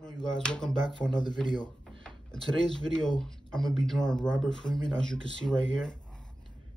you guys? Welcome back for another video. In today's video i'm gonna be drawing robert freeman as you can see right here.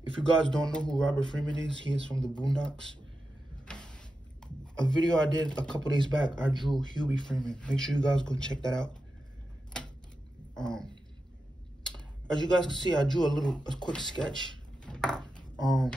If you guys don't know who robert freeman is he is from the boondocks. A video i did a couple days back i drew huey freeman. Make sure you guys go check that out. Um as you guys can see i drew a little a quick sketch. Um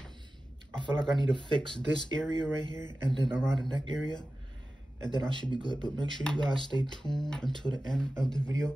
i feel like i need to fix this area right here and then around the neck area and then I should be good. But make sure you guys stay tuned until the end of the video.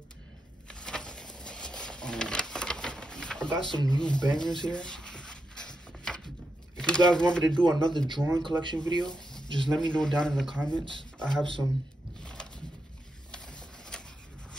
Um, I got some new bangers here. If you guys want me to do another drawing collection video, just let me know down in the comments. I have some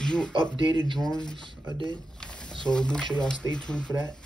new updated drawings I did. So make sure y'all stay tuned for that.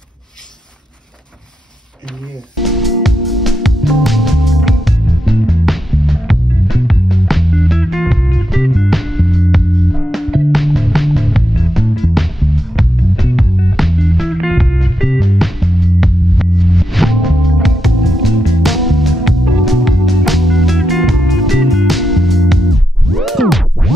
And yeah.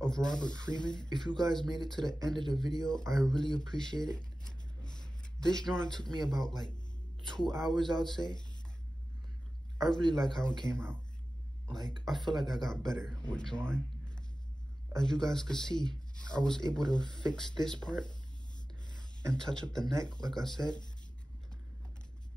Of Robert Freeman. If you guys made it to the end of the video, I really appreciate it. This drawing took me about like two hours, I would say. I really like how it came out. Like, I feel like I got better with drawing. As you guys can see, I was able to fix this part and touch up the neck, like I said.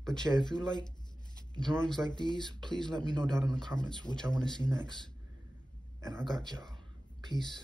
But yeah, if you like drawings like these, please let me know down in the comments which I want to see next. And I got y'all. Peace.